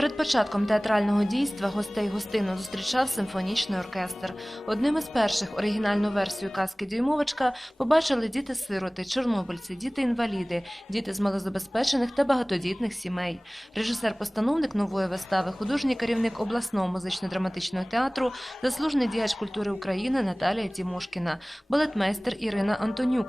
Перед початком театрального дійства гостей гостину зустрічав симфонічний оркестр. Одним із перших оригінальну версію казки Дюймовочка побачили діти-сироти, чорнобильці, діти-інваліди, діти з малозабезпечених та багатодітних сімей. Режисер-постановник нової вистави, художній керівник обласного музично-драматичного театру, заслужений діяч культури України Наталія Тімошкіна, балетмейстер Ірина Антонюк,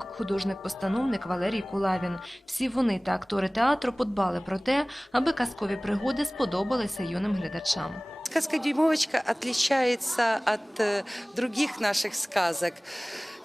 художник-постановник Валерій Кулавін. Всі вони та актори театру подбали про те, аби казкові пригоди сподобалися юним глядачам. Сказка «Дюймовочка» отличается от э, других наших сказок.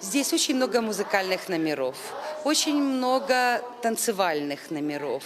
Здесь очень много музыкальных номеров, очень много танцевальных номеров.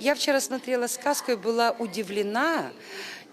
Я вчера смотрела сказку и была удивлена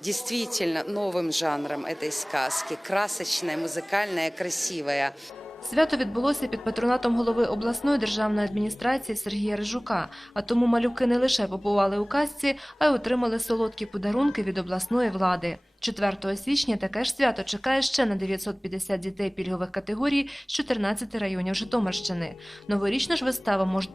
действительно новым жанром этой сказки. Красочная, музыкальная, красивая. Свято відбулося під патронатом голови обласної державної адміністрації Сергія Рижука. А тому малюки не лише побували у казці, а й отримали солодкі подарунки від обласної влади. 4 січня таке ж свято чекає ще на 950 дітей пільгових категорій з 14 районів Житомирщини. Новорічну ж виставу можуть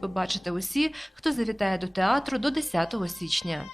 побачити усі, хто завітає до театру до 10 січня.